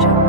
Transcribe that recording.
Joe.